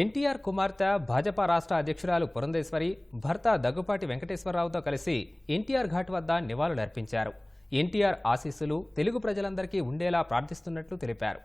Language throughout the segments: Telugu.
ఎన్టీఆర్ కుమార్తె భాజపా రాష్ట్ర అధ్యక్షురాలు పురంధేశ్వరి భర్త దగ్గుపాటి వెంకటేశ్వరరావుతో కలిసి ఎన్టీఆర్ ఘాట్ వద్ద నివాళులర్పించారు. ఎన్టీఆర్ ఆశీస్సులు తెలుగు ప్రజలందరికీ ఉండేలా ప్రార్థిస్తున్నట్లు తెలిపారు.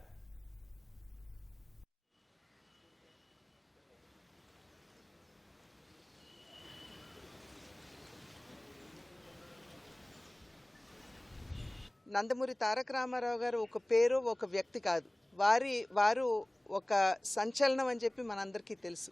నందమూరి తారక రామారావు గారు ఒక పేరు ఒక వ్యక్తి కాదు. వారి వారు ఒక సంచలనం అని చెప్పి మనందరికీ తెలుసు.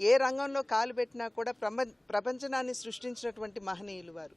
ఏ రంగంలో కాలు పెట్టినా కూడా ప్రప ప్రపంచనాన్ని సృష్టించినటువంటి మహనీయులు వారు.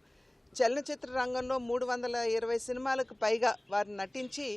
చలనచిత్ర రంగంలో మూడు వందల ఇరవై సినిమాలకు పైగా వారు నటించి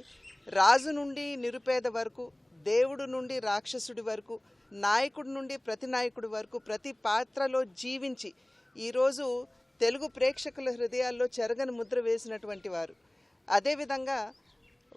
రాజు నుండి నిరుపేద వరకు దేవుడు నుండి రాక్షసుడి వరకు నాయకుడి నుండి ప్రతి నాయకుడి వరకు ప్రతి పాత్రలో జీవించి ఈరోజు తెలుగు ప్రేక్షకుల హృదయాల్లో చెరగని ముద్ర వేసినటువంటి వారు. అదేవిధంగా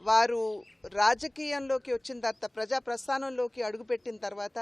వారు రాజకీయంలోకి వచ్చిన తర్వాత ప్రజా ప్రస్థానంలోకి అడుగుపెట్టిన తర్వాత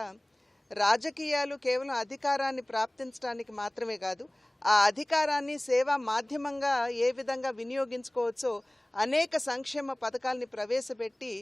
రాజకీయాలు కేవలం అధికారాన్ని ప్రాప్తించడానికి మాత్రమే కాదు ఆ అధికారాన్ని సేవా మాధ్యమంగా ఏ విధంగా వినియోగించుకోవచ్చో అనేక సంక్షేమ పథకాల్ని ప్రవేశపెట్టి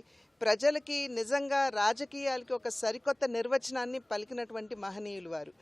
ప్రజలకి నిజంగా రాజకీయాలకి ఒక సరికొత్త నిర్వచనాన్ని పలికినటువంటి మహనీయులు వారు.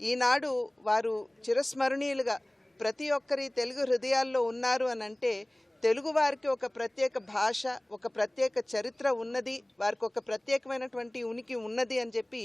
ఈనాడు వారు చిరస్మరణీయులుగా ప్రతి ఒక్కరి తెలుగు హృదయాల్లో ఉన్నారు అని అంటే తెలుగువారికి ఒక ప్రత్యేక భాష ఒక ప్రత్యేక చరిత్ర ఉన్నది వారికి ఒక ప్రత్యేకమైనటువంటి ఉనికి ఉన్నది అని చెప్పి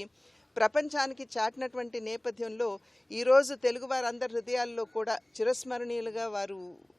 ప్రపంచానికి చాటినటువంటి నేపథ్యంలో ఈరోజు తెలుగువారు అందరి హృదయాల్లో కూడా చిరస్మరణీయులుగా వారు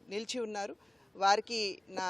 నిలిచి ఉన్నారు. వారికి నా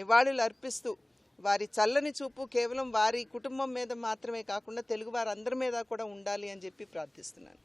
నివాళులు అర్పిస్తూ వారి చల్లని చూపు కేవలం వారి కుటుంబం మీద మాత్రమే కాకుండా తెలుగు వారందరి మీద కూడా ఉండాలి అని చెప్పి ప్రార్థిస్తున్నాను.